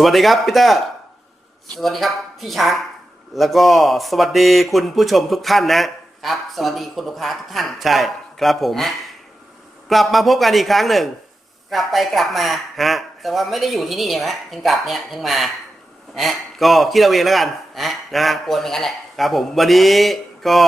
สวัสดีครับพีเตอร์ สวัสดีครับพี่ช้าง แล้วก็สวัสดีคุณผู้ชมทุกท่านนะ ครับ สวัสดีคุณลูกค้าทุกท่านใช่ครับผม นะกลับมาพบกันอีกครั้งหนึ่งกลับไปกลับมา ฮะ แต่ว่าไม่ได้อยู่ที่นี่ใช่ไหมถึงกลับเนี่ยถึงมานะก็คิดเอาเองแล้วกัน นะนะฮะ กวนเหมือนกันแหละครับผมวันนี้ก็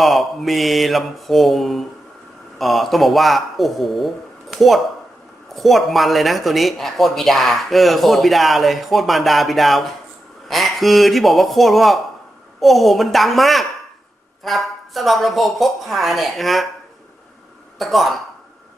มีลำโพงเอ่อต้องบอกว่า โอ้โห โคตร โคตรมันเลยนะตัวนี้ นะโคตรบิดาเออโคตรบิดาเลยโคตรมารดาบิดา นะคือที่บอกว่าโคตรเพราะว่าโอ้โห มันดังมากครับสำหรับลำโพงพกพาเนี่ยนะฮะแต่ก่อน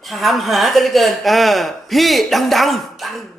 ถามหากันเหลือเกินเออพี่ดังดัง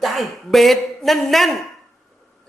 ดังๆ เบสแน่น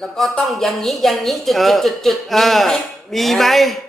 แล้วก็ต้องอย่างนี้อย่างนี้จุดเอจุอดจุดจุดเออมีไหม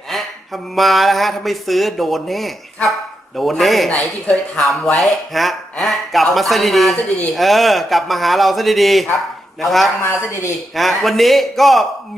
อะๆทำมาแล้วฮะถ้าไม่ซื้อโดนแน่ ครับ โดนแน่ท่าไหนที่เคยถามไว้ฮะอะกลับมาเอซะตังค์ดีซะดีๆเออ กลับมาหาเราซะดีๆครับนะเอาครับตังค์มาซะดีๆฮะวันนี้ก็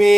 มี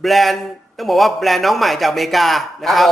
แบรนด์ต้องบอกว่าแบรนด์น้องใหม่จากอเมริกานะครับ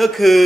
ก็คือ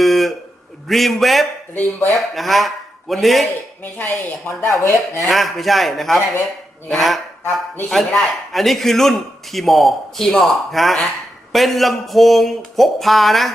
Dream Wave รีมเว็บนะฮะวันนี้ไม่ใช่ไม่ใช่ Honda Wave นะนะไม่ใช่นะครับไม่ใช่เว็บนี่นะฮะครับนี่ขี่ไม่ได้ อันนี้คือรุ่น t m o r ทีมอฮะนะเป็นลำโพงพกพานะ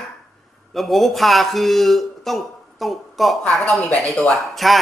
ลำโพงพกพาคือต้อง ต้องก็พาก็ต้องมีแบตในตัว ใช่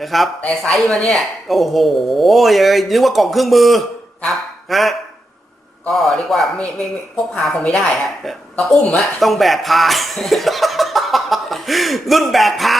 นะครับ แต่ไซส์มันเนี่ย โอ้โหอย่านึกว่ากล่องเครื่องมือครับฮะก็เรียกว่าไม่ไม่ไม่พกพาคงไม่ได้ฮะต้องอุ้มอะต้องแบกพา รุ่นแบกพา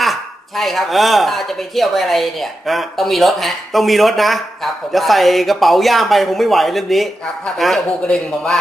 ใช่ครับเออถ้าจะไปเที่ยวไปอะไรเนี่ยฮะต้องมีรถฮะต้องมีรถนะครับผมจะว่าใส่กระเป๋าย่ามไปคงไม่ไหวเรื่องนี้ครับถ้าไปฮะเที่ยวภูกระดึงผมว่า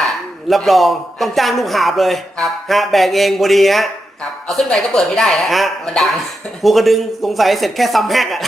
รับรองต้องจ้างลูกหาบเลยครับฮะแบกเองพอดีฮะ ครับ เอาขึ้นไปก็เปิดไม่ได้นะฮะมันดังภูกระดึงสงสัยเสร็จแค่ซัมแฮกอะ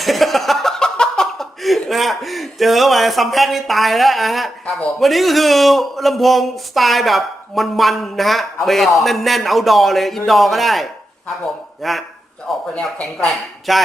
นะฮะเจอเข้าไปซัมแฮกนี่ตายแล้วนะฮะครับผม วันนี้ก็คือลำโพงสไตล์แบบมันๆนะฮะ Outdoor เบสแน่นๆเอาดอเลยอินดอร์ก็ได้ครับผม นะฮะจะออกไปแนวแข็งแกร่ง ใช่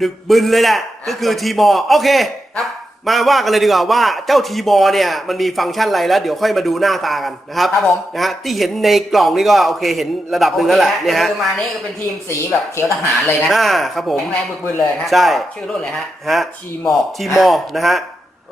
ดึกบึนเลยแหละ ก็คือทีมอโอเค ครับ มาว่ากันเลยดีกว่าว่าเจ้าทีมอเนี่ยมันมีฟังก์ชันอะไรแล้วเดี๋ยวค่อยมาดูหน้าตากันนะครับครับผมนะฮะที่เห็นในกล่องนี่ก็โอเคเห็นระดับหนึ่งแล้วแหละโอคเนี่ยฮะคือมานี่ก็เป็นทีมสีแบบเขียวทหารเลยนะอ่าครับผมแข็งแรงบึกๆเลยนะใช่ชื่อรุ่นเลยฮะฮะทีมอทีมอนะฮะ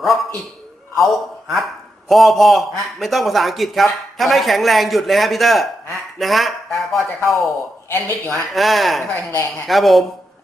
ร็อกอิ t เอาฮัทพอพอฮะไม่ต้องภาษาอังกฤษครับ ถ้าไม่แข็งแรงหยุดเลยฮะพีเตอร์ฮะนะฮะก็จะเข้าแอนวิดอยู่ฮะอ่าไม่ค่อยแข็งแรงฮะครับผม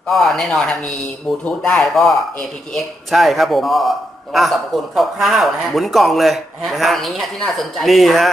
ก็แน่นอนครับมีบลูทูธได้แล้วก็ aptX ใช่ครับผม ก็ตัวอะสรรพคุณคร่าวๆนะฮะหมุนกล่องเลยนะฮะนะฝั่ฮะงนี้ฮะที่น่าสนใจนี่ฮะ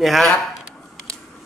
นี่ฮะครับ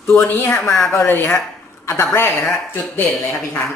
ตัวนี้ฮะมาก็เลยฮะอันดับแรกเลยฮะจุดเด่นเลยครับพี่ช้าง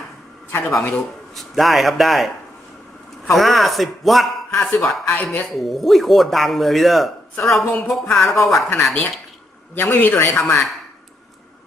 ชัดหรือเปล่าไม่รู้ ได้ครับได้เขาห้าสิบวัตต์50วัตต์ RMS โอ้ยโคตรดังเลยพีเตอร์สำหรับพงพกพาแล้วก็วัตต์ขนาดเนี้ยยังไม่มีตัวไหนทำมา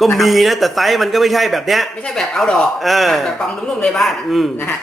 ก็มีนะแต่ไซส์มันก็ไม่ใช่แบบเนี้ย ไม่ใช่แบบ outdoor เออแบบฟังนุ่มๆในบ้านอืม นะฮะ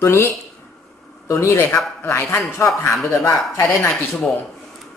ตัวนี้ ตัวนี้เลยครับ หลายท่านชอบถามด้วยกันว่า ใช้ได้นานกี่ชั่วโมง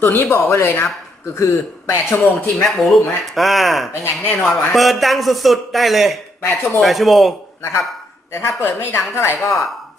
ตัวนี้บอกไว้เลยนะครับ ก็คือ 8 ชั่วโมงที่แม็กโบลูมฮะอ่า เป็นไงแน่นอนวะฮะเปิดดังสุดๆ ได้เลย8ชั่วโมงแปดชั่วโมง นะครับ แต่ถ้าเปิดไม่ดังเท่าไหร่ก็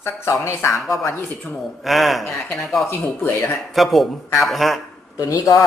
สัก 2 ใน 3 ก็ประมาณ20 ชั่วโมงอ่านะฮะแค่นั้นก็ขี้หูเปื่อยแล้วฮะ ครับผมครับ นะฮะ ตัวนี้ก็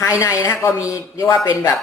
ภายในนะฮะก็มีเรียกว่าเป็นแบบ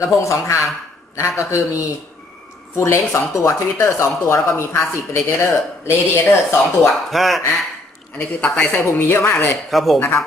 ลำโพงสองทางนะฮะก็คือมีฟูลเลนส์สองตัวทวิตเตอร์สองตัวแล้วก็มีพาสซีฟเรดิเอเตอร์เรดิเอเตอร์สองตัวฮะ อะอันนี้คือตัดไตไส้พุงมีเยอะมากเลยครับผม นะครับ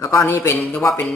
แล้วก็นี่เป็นเรียกว่าเป็น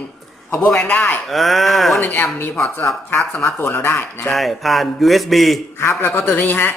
power bank ได้อ่าโค้ดหนึ่งแอมป์มีพอร์ตสำหรับชาร์จสมาร์ทโฟนเราได้นะใช่ ผ่าน USB ครับแล้วก็ตัวนี้ฮะ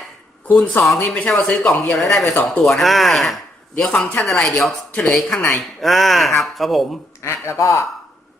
คูณสองนี่ไม่ใช่ว่าซื้อกล่องเดียวแล้วได้ไปสองตัวนะไม่ใช่อ่าฮะเดี๋ยวฟังก์ชันอะไรเดี๋ยวเฉลยข้างใน อ่านะครับ ครับผม อะแล้วก็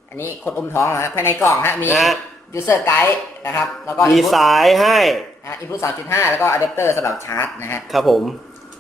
อันนี้คนอมท้องนะฮะภายในกล่องฮะมีฮะ user guide นะครับ แล้วก็ มี input สายให้ นะ input 3.5 แล้วก็ adapter สำหรับชาร์จนะฮะ ครับผม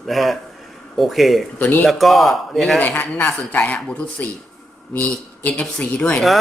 นะฮะโอเคตัวนี้แล้วก็นี่เนี่ยเลยฮะฮะ น่าสนใจฮะ Bluetooth 4 มี NFC ด้วยนะอ่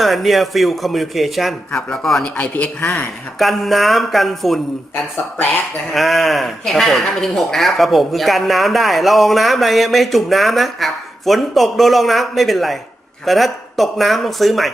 า Near Field Communication ครับ แล้วก็นี่ IPX5 นะครับ กันน้ำกันฝุ่นกันสเปรดนะฮะ อ่าแค่ครับห้าผมนะไม่ถึงหกนะครับครับผมคือกันน้ำได้ละอองน้ำอะไรเงี้ยไม่ให้จุ่มน้ำนะ ครับ ฝนตกโดนละอองน้ำไม่เป็นไร ครับ แต่ถ้า ตกน้ำต้องซื้อใหม่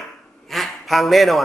ฮะพังแน่นอน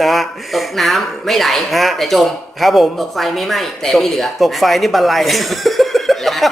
นะฮะ ตกน้ำไม่ไหล ฮะ แต่จม ครับผมตกไฟไม่ไหม้แต่ตกไม่เหลือ ตกไฟนี่บันไลนะฮะ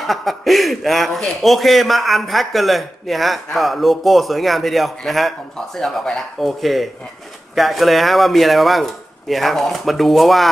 นะฮะโอเค โอเคมาอันแพ็กกันเลยเนี่ยฮะครับก็โลโก้สวยงามทีเดียวนะฮะ ผมถอดเสื้อออกไปแล้วโอเคฮะแกะกันเลยฮะว่ามีอะไรมาบ้างเนี่ยครัฮะบผมมาดูเพราะว่า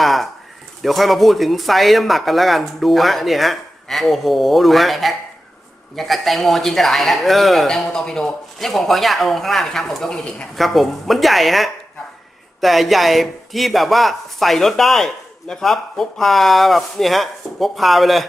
เดี๋ยวค่อยมาพูดถึงไซส์น้ำหนักกันแล้วกันดูครัฮะบผมเนี่ยฮะนะโอ้โหดูฮะมาในแพ็ค อย่างกับแตงโมจินตลายแล้วเออ แตงโมตอร์ปิโดอันนี้ผมขออนุญาตเอาลงข้างล่างไปครับผมยกไม่ถึงฮะครับผมมันใหญ่ฮะครับ แต่ใหญ่ที่แบบว่าใส่รถได้นะครับ พกพาแบบนี่ฮะพกพาไปเลย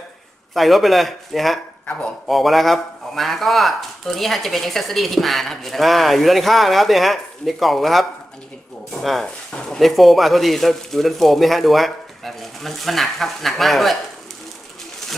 ใส่รถไปเลยเนี่ยฮะครับผมออกมาแล้วครับ ออกมาก็ตัวนี้ฮะจะเป็นอ็อกเซสซอรี่ที่มานะครับอยู่ด้านอ่าอยู่ด้านข้างนะครับเนี่ยฮะในกล่องนะครับอันนี้เป็นโฟมอ่าในโฟมอะโทษทีอยู่ด้านโฟมนี่ฮะดูฮะ แบบนี้ครับมันมันหนักครับหนักมากอ่า ด้วย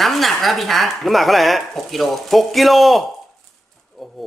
น้ำหนักนะครับพี่ช้างน้ำหนักเท่าไหร่ฮะ6กิโลหกกิโลโอ้โห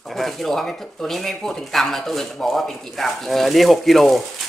เขาพูดถึงกิโลครับไม่ตัวนี้ไม่พูดถึงกรัมเลยตัวอื่นจะบอกว่าเป็นกี่กรัมกี่เอกิอนี่หกกิโล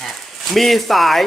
ฮะ มีสาย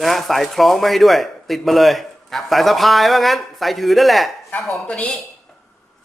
นะฮะสายคล้องมาให้ด้วย ติดมาเลย ครับ สายสะพายว่างั้น สายถือนั่นแหละ ครับผมตัวนี้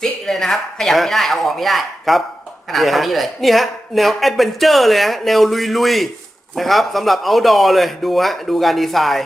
ฟิตเลยนะครับ ขยับฮะไม่ได้เอาออกไม่ได้ ครับขนาดเท่านี้เลยนี่ฮะ แนวแอดเวนเจอร์เลยฮะ แนวลุยๆ นะครับสำหรับ outdoor เลย ดูฮะ ดูการดีไซน์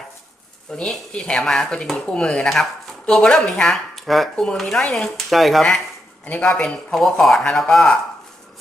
ตัวนี้ที่แถมมาก็จะมีคู่มือนะครับ ตัวเบอร์เริ่มพี่ช้างฮะคู่มือมีน้อยหนึงใช่ครับ นะอันนี้ก็เป็น power cord ฮะแล้วก็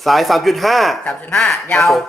สาย 3.5 3.5 ยาว ครับผม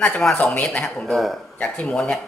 น่าจะประมาณ 2 เมตรนะครับผมดูเออ จากที่ม้วนเนี่ย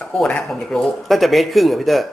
สักครู่นะครับผมอยากรู้ น่าจะเมตรครึ่งอะพี่เตอร์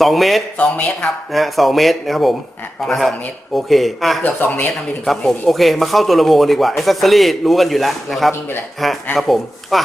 สองเมตร2 เมตรครับนะฮะสองเมตรนะครับผมนะประมาณนะฮะ2เมตร โอเคอะเกือบ 2 เมตรทำไปถึงครับ2ผมเตโอเค มาเข้าตัวลำโพงดีกว่า a อ c เซอรี่รู้กันอยู่แล้วนะครับ ทิ้งไปเลยฮะนะครับผมอะ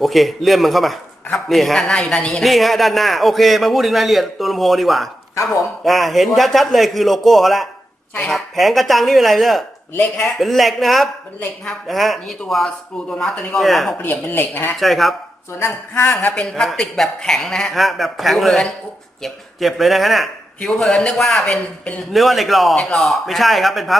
โอเค เลื่อนมันเข้ามา ครับนี่ฮะ ด้านหน้าอยู่ด้านนี้นะนี่ฮะด้านหน้าโอเค มาพูดถึงรายละเอียดตัวลำโพงดีกว่าครับผม อ่าเห็นชัดๆเลยคือโลโก้เขาละใช่ครับ แผงกระจังนี่เป็นอะไรพี่เตอร์เป็นเหล็กฮะเป็นเหล็กนะครับ เป็นเหล็กนะครับนะฮะนี่ตัวสกรูตัวน็อตตัวนี้ก็เนี่ย หกเหลี่ยมเป็นเหล็กนะฮะใช่ครับ ส่วนด้านข้างครับเป็นพลาสติกแบบแข็งนะฮะฮะแบบแข็งผิวเลเพลิยนอุ๊ยเจ็บเจ็บเลยนะฮะน่ะผิวเพลินนึกว่าเป็นเป็นเนื้อว่าเหล็กหล่อเหล็กหล่อไม่ใช่ครับเป็นพลา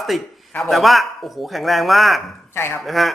สติก ครับผมแต่ว่าโอ้โหแข็งแรงมากใช่ครับ นะฮะ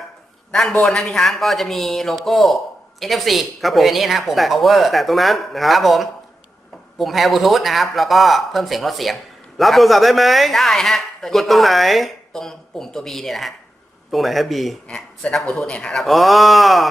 ด้านบนนะพี่ช้างก็จะมีโลโก้ NFC ครับผมบริเวณนี้นะครับปุ่ม แต่ power แต่ตรงนั้นนะคครัรับบผม ปุ่มแพร์บลูทูธนะครับ แล้วก็เพิ่มเสียงลดเสียง รับโทรศัพท์ได้ไหมได้ฮะวกดตรงไหนตรงปุ่มตัว B เนี่ยนะฮะตรงไหนฮะบีนะฮะเซ็นรับบลูทูธเนี่ยฮะรับ อ๋อ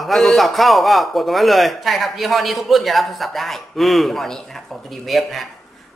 ถ้าโทรศัพท์เข้าก็กดตรงนั้นเลย ใช่ครับยี่ห้อนี้ทุกรุ่นจะรับโทรศัพท์ได้อืม ยี่ห้อนี้นะครับของตัวดีเวฟนะฮะ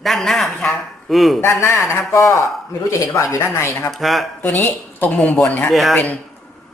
ด้านหน้าพี่ช้างอืมด้านหน้านะครับ ก็ไม่รู้จะเห็นหรือเปล่าอยู่ด้านในนะครับ ฮะ ตัวนี้ตรงมุมบนนะฮะเนี่ยจะฮะ เป็น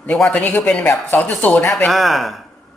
เรียกว่าตัวนี้คือเป็นแบบ 2.0 นะฮะเป็น อ่า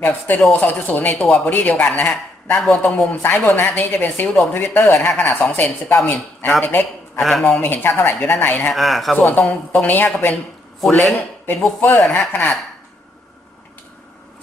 แบบสเตโร2.0 ในตัวบอดี้เดียวกันนะฮะ ด้านบนตรงมุมซ้ายบนนะฮะนี่จะเป็นซิลโดมทวิตเตอร์นะฮะ ขนาด 2 เซน19มิลนะครัฮะบเล็กๆ อาจจะมองไม่เห็นชัดเท่าไหร่อยู่ด้านในนะฮะ อ่าครับส่วนผม ตรงตรงนี้ฮะก็เป็นฟูลเลน Full เป็นบูฟเฟอร์นะฮะ ขนาด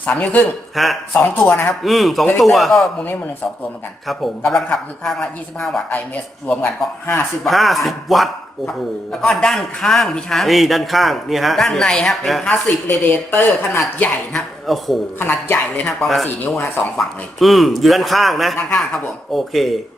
3 นิ้วครึ่ง ฮะ 2 ตัวนะครับอืมสองตัว Twitter ก็มุมนี้มุมหนึ่งสองตัวเหมือนกันครับผมกำลังขับคือข้างละ 25 วัตต์ IMS รวมกันก็ 50 วัตต์ห้าสิบวัตต์ โอ้โหแล้วก็ด้านข้างพี่ช้างนี่ด้านข้างนี่ฮะด้านในฮะเป็นพาสซีฟเรเดเตอร์ขนาดใหญ่นะฮะโอ้โหขนาดใหญ่เลยนะประมาณฮะ4นิ้วนะฮะสองฝั่งเลย อืมอยู่ด้านข้างนะด้านข้างครับผมโอเค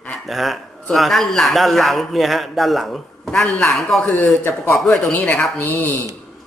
ฮะนะฮะส่วนอะด้านหลังด้านหลังเนี่ยฮะด้านหลัง ด้านหลังก็คือจะประกอบด้วยตรงนี้เลยครับ นี่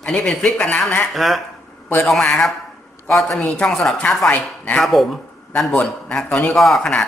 อันนี้เป็นฟลิปกันน้ำนะฮะฮะเปิดออกมาครับ ก็จะมีช่องสำหรับชาร์จไฟนะฮะครับผมด้านบนนะครับตัวนี้ก็ขนาด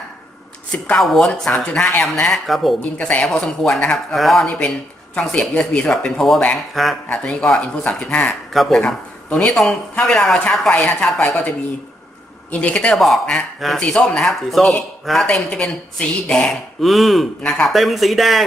19 โวลต์ 3.5 แอมป์นะฮะครับผมกินกระแสพอสมควรนะครับ แล้วก็นี่เป็น ช่องเสียบ USB สำหรับเป็น power bank ฮะ อ่าตัวนี้ก็ input 3.5ครับผมนะตรงนี้ตรงถ้าเวลาเราชาร์จไฟฮะชาร์จไฟก็จะมีอินดิเคเตอร์บอกนะฮะฮะเป็นสีส้มนะครับสีตรส้งมนี้ฮะ ถ้าเต็มจะเป็นสีแดงอืม นะครับเต็มสีแดง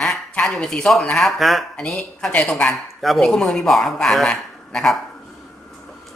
อะชาร์จอยู่เป็นสีส้มนะครับ ฮะ อันนี้เข้าใจตรงกันครับผมในคู่มือมีบอกครับผมอ่านมาฮะ นะครับ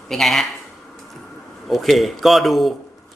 เป็นไงฮะ โอเค ก็ดู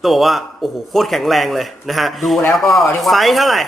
ต้องบอกว่า โอ้โห โคตรแข็งแรงเลยนะฮะ ดูแล้วก็เรียกว่าไซส์เท่าไหร่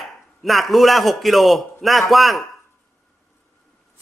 หนักรู้แล้ว 6กิโล หน้ากว้าง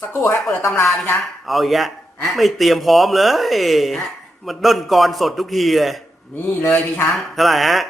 สักครู่ฮะเปิดตำราพี่ช้าง เอาอีกแยะฮะ ไม่เตรียมพร้อมเลย ฮะมันด้นกรสดทุกทีเลย นี่เลยพี่ช้าง เท่าไหร่ฮะ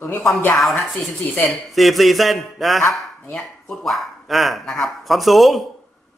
ตรงนี้ความยาวนะฮะ44 เซน44เซนนะครับอย่างเงี้ยฟุตกว่าอ่านะครับ ความสูง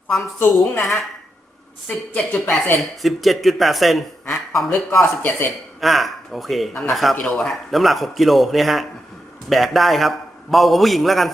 ความสูงนะฮะ 17.8 เซน17.8 เซนฮะความลึกก็ 17 เซนอ่าโอเคน้ำหนักนะครับ กิโลฮะ น้ำหนัก 6กิโลเนี่ยฮะ แบกได้ครับ เบากว่าผู้หญิงแล้วกัน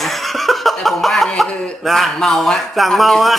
ฮะแต่ผมว่าเนี่ยคือ นะสั่งเมาฮะสั่งเมาอะ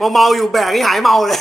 มาเมาอยู่แบกนี่หายเมาเลย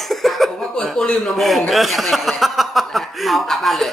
ผมว่ากลัวกลัวลืมลำโพงครับอย่างไรเลยนะฮะเมากลับบ้านเลย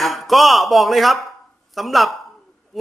ครับ ก็บอกเลยครับสำหรับ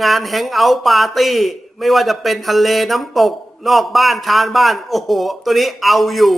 งานแฮงเอาท์ปาร์ตี้ ไม่ว่าจะเป็นทะเลน้ำตกนอกบ้านชานบ้าน โอ้โห ตัวนี้เอาอยู่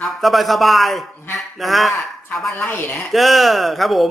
ครับสบายสบายนะฮะนะฮะผมว่าชาวบ้านไร่นะฮะๆเจอครับผม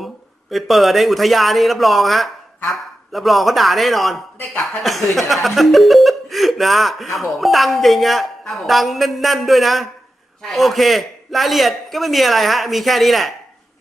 ไปเปิดในอุทยานนี่รับรองฮะ ครับ รับรองเขาด่าแน่นอน ได้กลับทั้งกลางคืนเลยนะ นะครับผม มันดังจริงอะครับผม ดังแน่นๆด้วยนะ ใช่รับโอเค รายละเอียดก็ไม่มีอะไรฮะ มีแค่นี้แหละ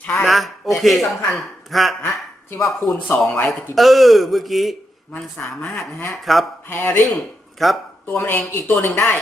ใช่นะโอเค แต่ที่สำคัญฮะฮะที่ว่าคูณสองไว้ตะกี้เออ เมื่อกี้ มันสามารถนะฮะ ครับ pairing ครับ ตัวมันเองอีกตัวหนึ่งได้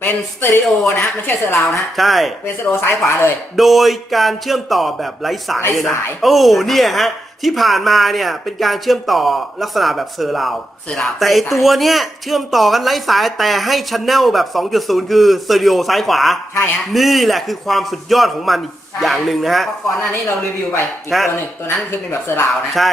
เป็นสเตอริโอนะฮะไม่ใช่เซอร์ราวนะฮะใช่ เป็นสเตอริโอซ้ายขวาเลย โดยการเชื่อมต่อแบบไร้สายเลยนะ ไร้สาย โอ้ เนี่ยฮะ ที่ผ่านมาเนี่ยเป็นการเชื่อมต่อลักษณะแบบเซอร์ราวเซอร์ราวแต่ไอตัวเนี้ยเชื่อมต่อกันไร้สายแต่ให้ชันแนลแบบ 2.0 คือสเตอริโอซ้ายขวา ใช่ฮะนี่แหละคือความสุดยอดของมันอีกใช่อย่างหนึ่งนะฮะเพราก่อนหน้านี้เรารีวิวไปอีกฮะตัวหนึ่งตัวนั้นคือเป็นแบบเซอร์ราวนะใช่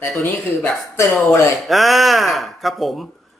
แต่ตัวนี้คือแบบสเตอริโอเลยอ่าครับผม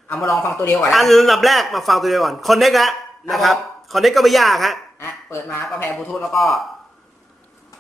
เอามาลองฟังตัวเดียวก่อนอันะนดับแรกมาฟังตัวเดียวก่อนคอนเน็กแล้วนะครับครับผมคอนเน็กก็ไม่ยากฮะฮะเปิดมาก็แพร์บลูทูธแล้วก็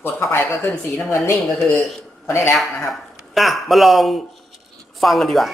กดเข้าไปก็ขึ้นสีน้ำเงินนิ่งก็คือ คนได้แล้วนะครับอะมาลองฟังกันดีกว่า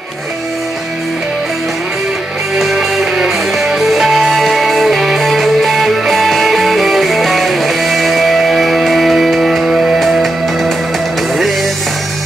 This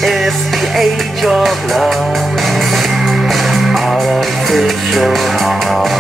is the age of love, artificial heart.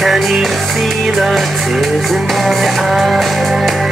Can you see the tears in my eyes?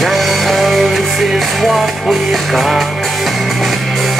Now this is what we've got.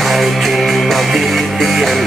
I dream of Vivian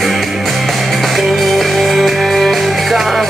Gone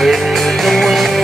with the wind.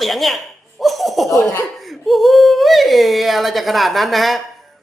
เสียงเนี่ยโอ้โหล้นฮะโอ้โหอะไรจะขนาดนั้นนะฮะ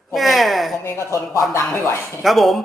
ผมแม่ เองผมเองก็ทนความดังไม่ไหว ครับผม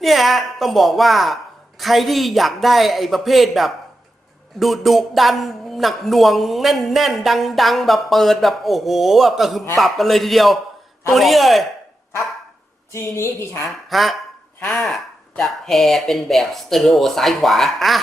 เนี่ยฮะต้องบอกว่าใครที่อยากได้ไอ้ประเภทแบบ ดุดุดันหนักหน่วงแน่นแน่นดังดังแบบเปิดแบบโอ้โหแบบกระหึ่มตับกันเลยทีเดียว ครับ ตัวนี้เลยครับ ทีนี้พี่ช้าง ฮะถ้าจะแพรเป็นแบบสเตอริโอซ้ายขวา อะ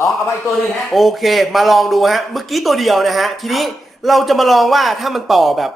ลองเอาไปอีกตัวหนึ่งฮะโอเค มาลองดูฮะ เมื่อกี้ตัวเดียวนะฮะ ทีนี้เราจะมาลองว่าถ้ามันต่อแบบ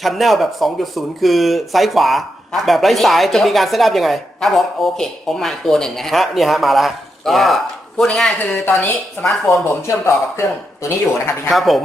ชันแนลแบบ 2.0 คือซ้ายขวา ครับแบบไร้สายอันนี้จะมีการเซตอัพยังไง ครับผมโอเค ผมมาอีกตัวหนึ่งนะฮะ ฮะเนี่ยฮะมาแล้วฮะก็เนี่ยฮะพูดง่ายๆคือตอนนี้สมาร์ทโฟนผมเชื่อมต่อกับเครื่องตัวนี้อยู่นะครับพี่คช้ารับงผม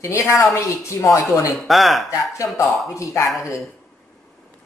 ทีนี้ถ้าเรามีอีกทีมออีกตัวหนึ่งอ่า จะเชื่อมต่อวิธีการก็คือ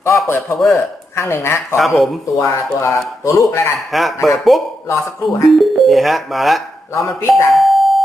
ก็เปิด power ข้างหนึ่งนะของครับผม ตัวตัวตัวลูกแล้วกันฮะนครับเปิดปุ๊บ รอสักครู่ฮะ นี่ฮะ มาแล้ว รอมันปี๊บดัง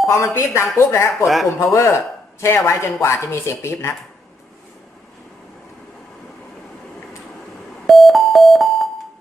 พอมันปี๊บดังปุ๊บนะฮะกดฮะ ปุ่ม power แช่ไว้จนกว่าจะมีเสียงปี๊บนะฮะ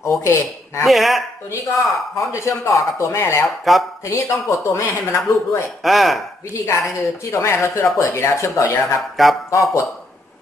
โอเคนะครับเนี่ยฮะ ตัวนี้ก็พร้อมจะเชื่อมต่อกับตัวแม่แล้ว ครับ ทีนี้ต้องกดตัวแม่ให้มันรับลูกด้วย อ่า วิธีการก็คือที่ตัวแม่เราคือเราเปิดอยู่แล้วเชื่อมต่ออยู่แล้วครับ ครับ ก็กด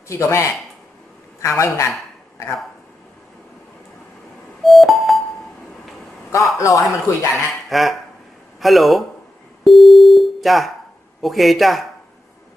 ที่ตัวแม่ค้างไว้เหมือนกันนะครับ ก็รอให้มันคุยกันนะฮะ ฮัลโหลจ้าโอเคจ้า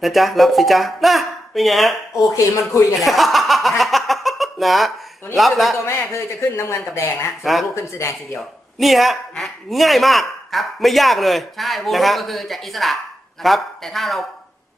นะจ๊ะรับสิจ้านะเป็นไงฮะ โอเคมันคุยกันแล้วนะนะตัวนี้รับคือแล้วตัวแม่คือจะขึ้นน้ำเงินกับแดงนะส่วนฮะ ลูกขึ้นสีแดงสีเดียว นี่ฮะ ฮะ ง่ายมากครับ ไม่ยากเลย ใช่โวนะลูฮะกก็คือจะอิสระนะครับ แต่ถ้าเรา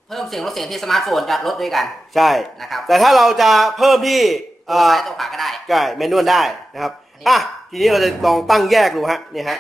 เพิ่มเสียงลดเสียงที่สมาร์ทโฟนจะลดด้วยกันใช่ นะครับแต่ถ้าเราจะเพิ่มที่ตัเอ่วอซ้ายตัวขวาก็ได้ ใช่แมนนวลได้นะครับอันนี้อะ ทีนี้เราจะลองตั้งแยกดูฮะเนี่ยฮะ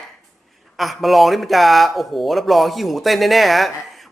อะมาลองนี่มันจะโอ้โหรับรองขี้หูเต้นแน่ๆฮะ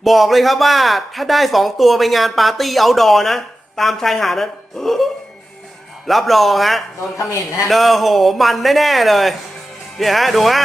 บอกเลยครับว่าถ้าได้สองตัวไปงานปาร์ตี้เอาดอนะ ตามชายหาดนั้นรับรองฮะโดนคอมเมนต์นะฮะเดอโหมันแน่ๆเลย เนี่ยฮะ ดูฮะ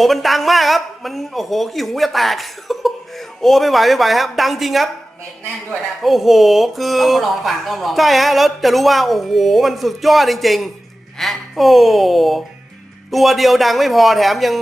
ห้องนะโอ้โหมันดังมากครับ มันโอ้โหขี้หูจะแตก โอ้ไม่ไหวไม่ไหวครับ ดังจริงครับเบสแน่นด้วยนะโอ้โหคือต้องลองฟังต้องลองใช่ฮะแล้วจะรู้ว่าโอ้โหมันสุดยอดจริง ฮะๆ โอ้ตัวเดียวดังไม่พอแถมยัง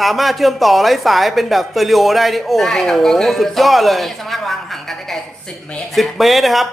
สามารถเชื่อมต่อไร้สายเป็นแบบสเตอริโอได้นี่โอ้โหได้ครับก็คือสุดยอดเลยสงตัวนี้สามารถวางห่างกันได้ไกล 10 เมตรนะ10เมตรนะครับ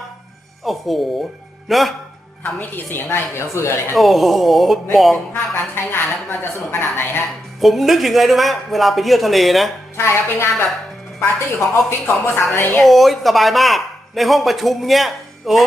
โอ้โห เนอะ ทำมิติเสียงได้เหลือเฟือเลยฮะโอ้โหนึบอกถึงภาพการใช้งานแล้วมันจะสนุกขนาดไหนฮะ ผมนึกถึงอะไรรู้ไหมเวลาไปเที่ยวทะเลนะ ใช่ครับเป็นงานแบบปาร์ตี้ของออฟฟิศของบริษัทอะไรเงี้ยโอ้ยสบายมากในห้องประชุมเงี้ยโอ้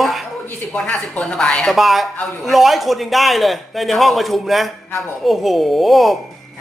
ยี่สิบคนห้าสิบคนสบายฮะสบายเอาอยู่ร้อยคนยังได้เลยในในห้องประชุมนะครับผมโอ้โห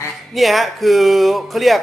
ฮะเนี่ยฮะคือเขาเรียก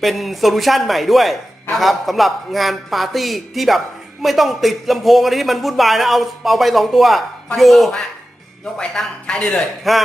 เป็นโซลูชันใหม่ด้วยนะคครัรับบสำหรับงานปาร์ตี้ที่แบบ ไม่ต้องติดลำโพงอะไรที่มันวุ่นวายนะ เอาเอาไปสองตัวคอนอโทรยู่ลฮะยกไปตั้งใช้ได้เลย ฮะ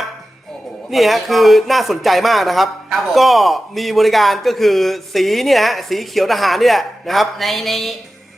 โอ้โหนี่ฮะคือน่าสนใจมากนะครับ ครับผมก็มีบริการก็คือสีเนี่ยฮะสีเขียวทหารนี่แหละนะครับ ในใน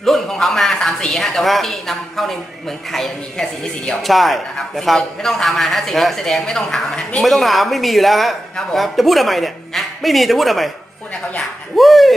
รุ่นของเขามาสามสีฮะแต่ว่าฮะที่นำเข้าในเมืองไทยมีแค่สีนี้สีเดียวใช่นะครับนะครับสีอื่ไม่ต้องถามมาฮะสีเหลืองสีแดงไม่ต้องถามฮะ ไม่ต้องถามไม่มีอยู่แล้วฮะครับผม จะพูดทำไมเนี่ย นะไม่มีจะพูดทำไมพูดให้เขาอยากนะเว้ย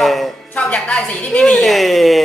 ชอบ ชอบอยากได้สีที่ไม่มีอะ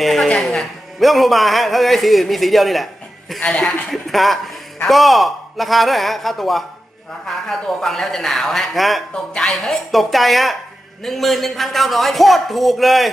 ไม่เข้าใจเหมือนกันไม่ต้องโทรมาฮะ ถ้าจะให้สีอื่นมีสีเดียวนี่แหละอะไรฮะฮะครับ ก็ราคาเท่าไหร่ฮะค่าตัว ราคาค่าตัวฟังแล้วจะหนาวฮะฮะ ตกใจเฮ้ยตกใจฮะหนึ่งหมื่นหนึ่งพันเก้าร้อยโคตรถูกเลย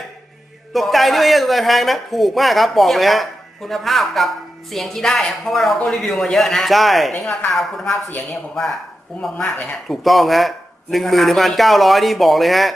ตกใจนี่ไม่ใช่ตกใจแพงนะ ถูกมากครับบอกเลยฮะ คุณภาพกับเสียงที่ได้ครับเพราะว่าเราก็รีวิวมาเยอะนะใช่ ในราคาคุณภาพเสียงเนี่ยผมว่าคุ้มมากๆเลยฮะ ถูกต้องฮะหนึ่งหมื่นหนึ่งพันเก้าร้อยนี่บอกเลยฮะ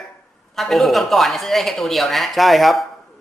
ถ้าเป็นรุ่นโอ้โหก่อนๆเนี่ยซื้อได้แค่ตัวเดียวนะใช่ครับ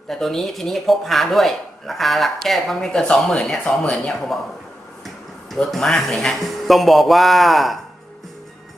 แต่ตัวนี้ทีนี้พกพาด้วย ราคาหลักแค่มันไม่เกินสองหมื่นเนี่ยสองหมื่นเนี่ยผมบอกลดมากเลยฮะ ต้องบอกว่า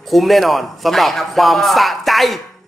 คุ้มแน่นอนสำหรับใช่ครับความแล้วก็สะใจ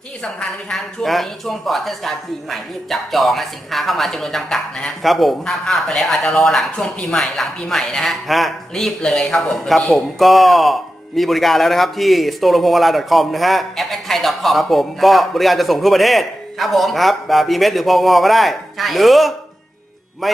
ที่สำคัญพี่ช้างช่วงฮะนี้ช่วงก่อนเทศกาลปีใหม่รีบจับจองนะสินค้าเข้ามาจำนวนจำกัดนะฮะครับผมถ้าพลาดไปแล้วอาจจะรอหลังช่วงปีใหม่หลังปีใหม่นะฮะฮะรีบเลยครับผมครับผมก็ มีบริการแล้วนะครับที่ s t o r e l o p o n g a l a c o m นะฮะ แอปแอดไทย .com ครับผมก็บริการจะส่งทั่วประเทศครับผม นะครับแบบอีเมลหรือพองอก็ได้ ใช่ หรือไม่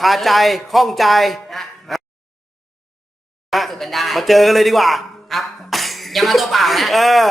คาใจข้องใจนะสุดกันได้มาเจอกันเลยดีกว่า ครับ อย่ามาตัวเปล่านะเออ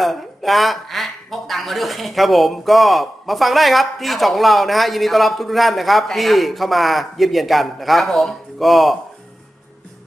นะฮะอะพกตังค์มาด้วย ครับผมก็มาฟังได้ครับที่ครับช่องของเรานะฮะยินดีต้อนรับทุกๆท่านนะครับ ใช่ครับ ที่เข้ามาเยี่ยมเยียนกันนะครับผม ก็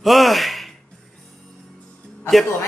เฮ้ยเอาเจ็บ ตัวไหม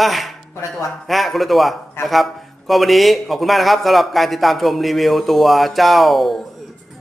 อะคนละตัว นะฮะคนละตัวครับ นะครับก็วันนี้ขอบคุณมากนะครับสำหรับการติดตามชมรีวิวตัวเจ้า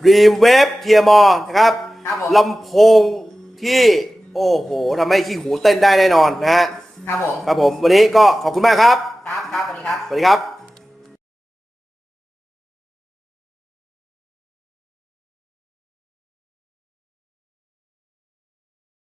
Dream Wave t i a m o นะครับครับผมลำโพงที่โอ้โหทำให้ขี้หูเต้นได้แน่นอนนะฮะครับผมครับผมวันนี้ก็ขอบคุณมากครับ ครับครับสวัสดีครับ สวัสดีครับ